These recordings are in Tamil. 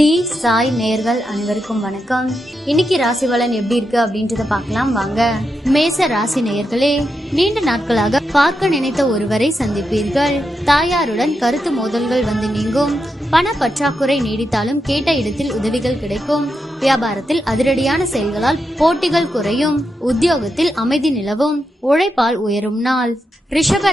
தி சாய் நேர்கள் அனைவருக்கும் வணக்கம். இன்னைக்கு ராசி பலன் எப்படி இருக்கு அப்படின்றத பார்க்கலாம். வாங்க. மேச ராசி நேயர்களே நீண்ட நாட்களாக பார்க்க நினைத்த ஒருவரை சந்திப்பீர்கள். தாயாருடன் கருத்து மோதல்கள் வந்து நீங்கும். பண பற்றாக்குறை நீடித்தாலும் கேட்ட இடத்தில் உதவிகள் கிடைக்கும். வியாபாரத்தில் அதிரடியான செயல்களால் போட்டிகள் குறையும். உத்தியோகத்தில் அமைதி நிலவும். உழைப்பால் உயரும் நாள். ரிஷப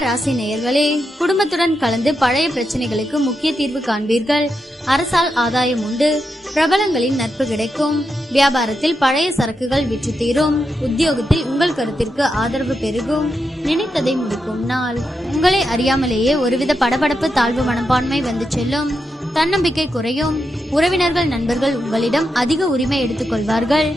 ராசி நேயர்களே குடும்பத்துடன் கலந்து பழைய பிரச்சனைகளுக்கு முக்கிய தீர்வு காண்பீர்கள். அரசால் ஆதாயம் உண்டு. பிரபலங்களின் நட்பு கிடைக்கும். வியாபாரத்தில் பழைய சரக்குகள் விற்று தீரும். உத்தியோகத்தில் உங்கள் கருத்திற்கு ஆதரவு பெருகும். நினைத்ததை முடிக்கும் நாள். உங்களை அறியாமலேயே ஒருவித படபடப்பு தாழ்வு மனப்பான்மை வந்து செல்லும். தன்னம்பிக்கை குறையும். உறவினர்கள் நண்பர்கள் உங்களிடம் அதிக உரிமை எடுத்துக் கொள்வார்கள்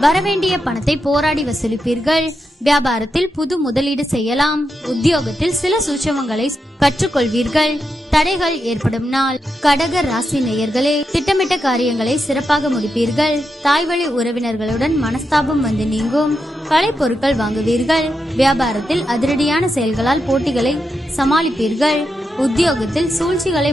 வரவேண்டிய பணத்தை போராடி வசூலிப்பீர்கள். வியாபாரத்தில் புது முதலீடு செய்யலாம். உத்தியோகத்தில் சில சூட்சமங்களை கற்றுக்கொள்வீர்கள். தடைகள் ஏற்படும் நாள். கடக ராசி நேயர்களே திட்டமிட்ட காரியங்களை சிறப்பாக முடிப்பீர்கள். தாய்வழி உறவினர்களுடன் மனஸ்தாபம் வந்து நீங்கும். கலை பொருட்கள் வாங்குவீர்கள். வியாபாரத்தில் அதிரடியான செயல்களால் போட்டிகளை சமாளிப்பீர்கள். உத்தியோகத்தில் சூழ்ச்சிகளை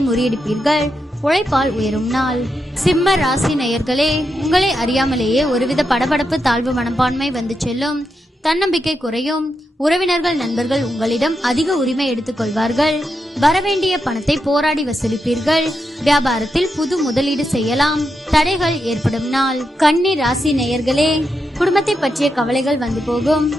முறியடிப்பீர்கள். உழைப்பால் உயரும் நாள். சிம்ம ராசி நேயர்களே உங்களை அறியாமலேயே ஒருவித படபடப்பு தாழ்வு மனப்பான்மை வந்து செல்லும். தன்னம்பிக்கை குறையும். உறவினர்கள் நண்பர்கள் உங்களிடம் அதிக உரிமை எடுத்துக் கொள்வார்கள். வரவேண்டிய பணத்தை போராடி வசூலிப்பீர்கள். வியாபாரத்தில் புது முதலீடு செய்யலாம். தடைகள் ஏற்படும் நாள். கன்னி ராசி நேயர்களே குடும்பத்தை பற்றிய கவலைகள் வந்து போகும்.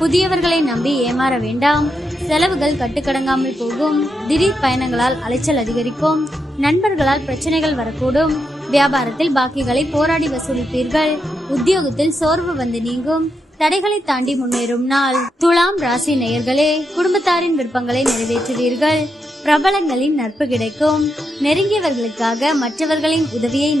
புதியவர்களை நம்பி ஏமாற வேண்டாம். செலவுகள் கட்டுக்கடங்காமல் போகும். திடீர் பயணங்களால் அலைச்சல் அதிகரிக்கும். நண்பர்களால் பிரச்சனைகள் வரக்கூடும். வியாபாரத்தில் பாக்கிகளை போராடி வசூலிப்பீர்கள். உத்தியோகத்தில் சோர்வு வந்து நீங்கும். தடைகளை தாண்டி முன்னேறும் நாள். துலாம் ராசி நேயர்களே குடும்பத்தாரின் விருப்பங்களை நிறைவேற்றுவீர்கள். பிரபலங்களின் நட்பு கிடைக்கும். நெருங்கியவர்களுக்காக மற்றவர்களின் உதவியை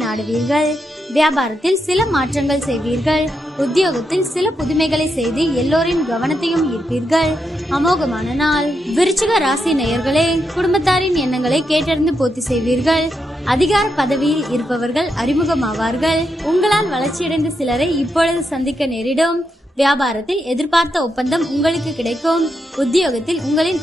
நாடுவீர்கள். வியாபாரத்தில் சில மாற்றங்கள் செய்வீர்கள். உத்தியோகத்தில் சில புதுமைகளை செய்து எல்லோரின் கவனத்தையும் ஈர்ப்பீர்கள். அமோகமான நாள். விருச்சிக ராசி நேயர்களே குடும்பத்தாரின் எண்ணங்களை கேட்டறிந்து பூர்த்தி செய்வீர்கள். அதிகார பதவியில் இருப்பவர்கள் அறிமுகமாவார்கள். உங்களால் வளர்ச்சியடைந்த சிலரை இப்பொழுது சந்திக்க நேரிடும். வியாபாரத்தில் எதிர்பார்த்த ஒப்பந்தம் உங்களுக்கு கிடைக்கும். உத்தியோகத்தில் உங்களின்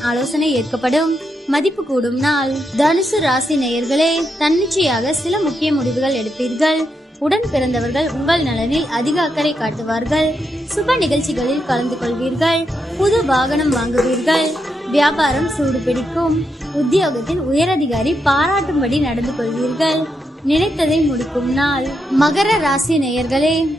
ஆலோசனை ஏற்கப்படும். மதிப்பு கூடும் நாள். தனுசு ராசி நேயர்களே தன்னிச்சையாக சில முக்கிய முடிவுகள் எடுப்பீர்கள். உடன் பிறந்தவர்கள் உங்கள் நலனில் அதிக அக்கறை காட்டுவார்கள். சுப நிகழ்ச்சிகளில் கலந்து கொள்வீர்கள். புது வாகனம் வாங்குவீர்கள். வியாபாரம் சூடு பிடிக்கும் உத்தியோகத்தில் உயரதிகாரி பாராட்டும்படி நடந்து கொள்வீர்கள். நினைத்ததை முடிக்கும் நாள். மகர ராசி நேயர்களே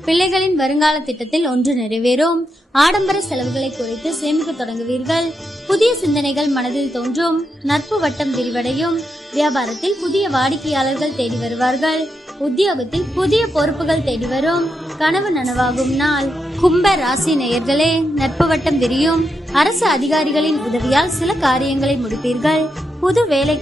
பிள்ளைகளின் வருங்கால திட்டத்தில் ஒன்று நிறைவேறும். ஆடம்பர செலவுகளை குறைத்து சேமிக்க தொடங்குவீர்கள். புதிய சிந்தனைகள் மனதில் தோன்றும். நட்பு வட்டம் விரிவடையும். வியாபாரத்தில் புதிய வாடிக்கையாளர்கள் தேடி வருவார்கள். உத்தியோகத்தில் புதிய பொறுப்புகள் தேடி வரும். கனவு நனவாகும் நாள். கும்ப ராசி நேயர்களே நட்பு வட்டம் விரியும். அரசு அதிகாரிகளின் உதவியால் சில காரியங்களை முடிப்பீர்கள். புது வேலை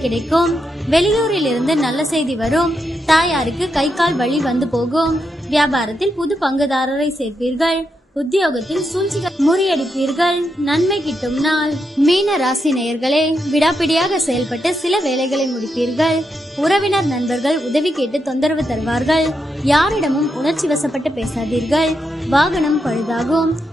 கிடைக்கும். வெளியூரில் இருந்து நல்ல செய்தி வரும். தாயாருக்கு கை கால் வழி வந்து போகும். வியாபாரத்தில் புது பங்குதாரரை சேர்ப்பீர்கள். உத்தியோகத்தில் சூழ்ச்சிகள் முறியடிப்பீர்கள். நன்மை கிட்டும் நாள். மீன ராசி நேயர்களே விடாப்பிடியாக செயல்பட்டு சில வேலைகளை முடிப்பீர்கள். உறவினர் நண்பர்கள் உதவி கேட்டு தொந்தரவு தருவார்கள். யாரிடமும் உணர்ச்சி வசப்பட்டு பேசாதீர்கள். வாகனம் பழுதாகும்.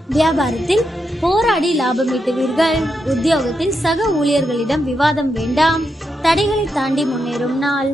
வியாபாரத்தில் போராடி லாபம் ஈட்டுவீர்கள் உத்தியோகத்தில் சக ஊழியர்களிடம் விவாதம் வேண்டாம். தடைகளை தாண்டி முன்னேறும் நாள்.